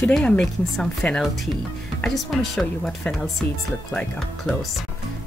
Today I'm making some fennel tea. I just want to show you what fennel seeds look like up close.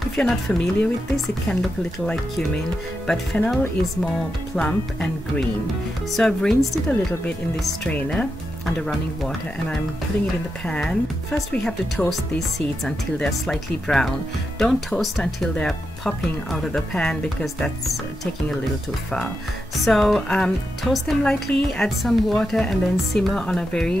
If you're not familiar with this, it can look a little like cumin, but fennel is more plump and green. So I've rinsed it a little bit in this strainer under running water and I'm putting it in the pan. First we have to toast these seeds until they're slightly brown. Don't toast until they're popping out of the pan because that's taking a little too far. So um, toast them lightly, add some water and then simmer on a very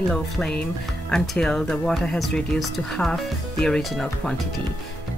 low flame until the water has reduced to half the original quantity.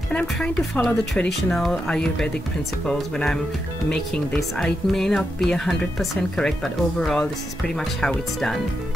And I'm trying to follow the traditional Ayurvedic principles when I'm making this. I may not be 100% correct, but overall this is pretty much how it's done.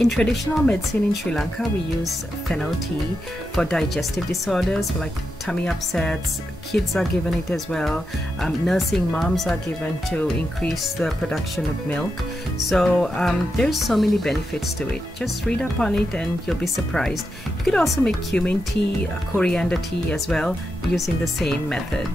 In traditional medicine in Sri Lanka, we use fennel tea for digestive disorders like tummy upsets. Kids are given it as well. Um, nursing moms are given to increase the production of milk. So um, there's so many benefits to it. Just read up on it and you'll be surprised. You could also make cumin tea, coriander tea as well using the same method.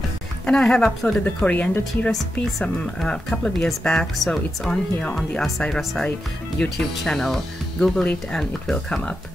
And I have uploaded the coriander tea recipe some a uh, couple of years back, so it's on here on the Aasai Rasai YouTube channel. Google it and it will come up.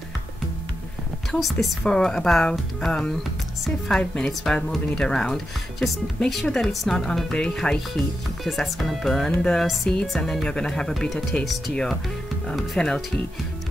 Toast this for about um, say five minutes while moving it around. Just make sure that it's not on a very high heat because that's going to burn the seeds and then you're going to have a bitter taste to your um, fennel tea.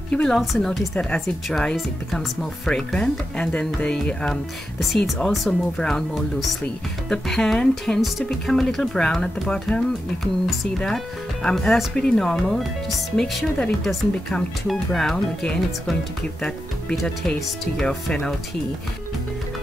You will also notice that as it dries, it becomes more fragrant and then the, um, the seeds also move around more loosely. The pan tends to become a little brown at the bottom. You can see that. Um, and that's pretty normal. Just make sure that it doesn't become too brown. Again, it's going to give that bitter taste to your fennel tea.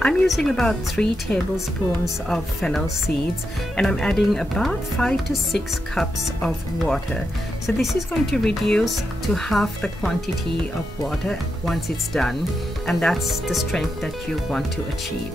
I'm using about 3 tablespoons of fennel seeds and I'm adding about 5 to 6 cups of water. So this is going to reduce to half the quantity of water once it's done and that's the strength that you want to achieve.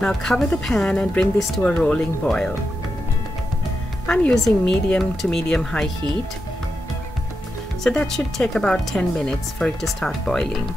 Now cover the pan and bring this to a rolling boil. I'm using medium to medium high heat so that should take about 10 minutes for it to start boiling.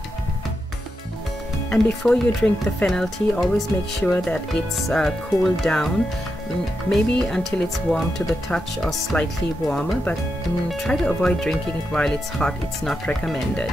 And before you drink the fennel tea, always make sure that it's uh, cooled down, mm, maybe until it's warm to the touch or slightly warmer, but mm, try to avoid drinking it while it's hot. It's not recommended.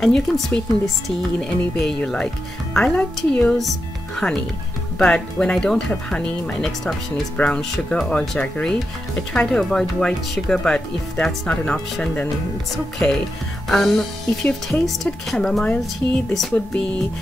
And you can sweeten this tea in any way you like. I like to use honey but when I don't have honey my next option is brown sugar or jaggery I try to avoid white sugar but if that's not an option then it's okay um, if you've tasted chamomile tea this would be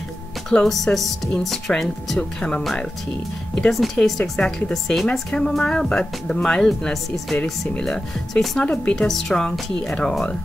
closest in strength to chamomile tea. It doesn't taste exactly the same as chamomile, but the mildness is very similar. So it's not a bitter strong tea at all.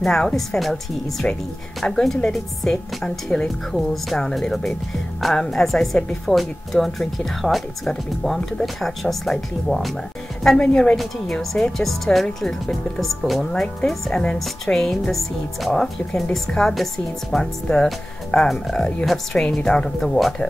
Now this fennel tea is ready. I'm going to let it sit until it cools down a little bit. Um, as I said before, you don't drink it hot. It's got to be warm to the touch or slightly warmer. And when you're ready to use it, just stir it a little bit with a spoon like this and then strain the seeds off. You can discard the seeds once the um, uh, you have strained it out of the water.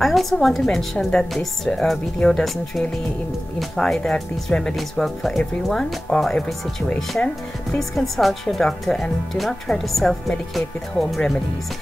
I also want to mention that this uh, video doesn't really Im imply that these remedies work for everyone or every situation. Please consult your doctor and do not try to self-medicate with home remedies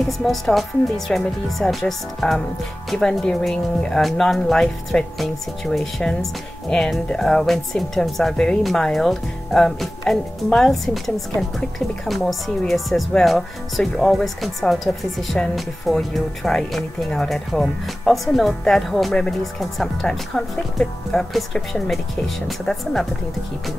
because most often these remedies are just um, given during uh, non-life threatening situations and uh, when symptoms are very mild um, if, and mild symptoms can quickly become more serious as well. So you always consult a physician before you try anything out at home. Also note that home remedies can sometimes conflict with uh, prescription medication. So that's another thing to keep in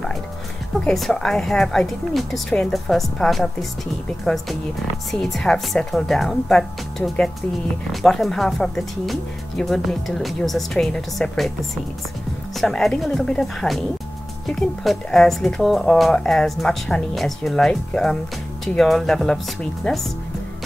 mind. Okay so I have I didn't need to strain the first part of this tea because the seeds have settled down but to get the bottom half of the tea you would need to use a strainer to separate the seeds. So I'm adding a little bit of honey. You can put as little or as much honey as you like um, to your level of sweetness.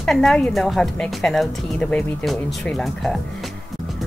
And now you know how to make fennel tea the way we do in Sri Lanka.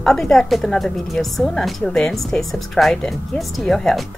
I'll be back with another video soon. Until then stay subscribed and here's to your health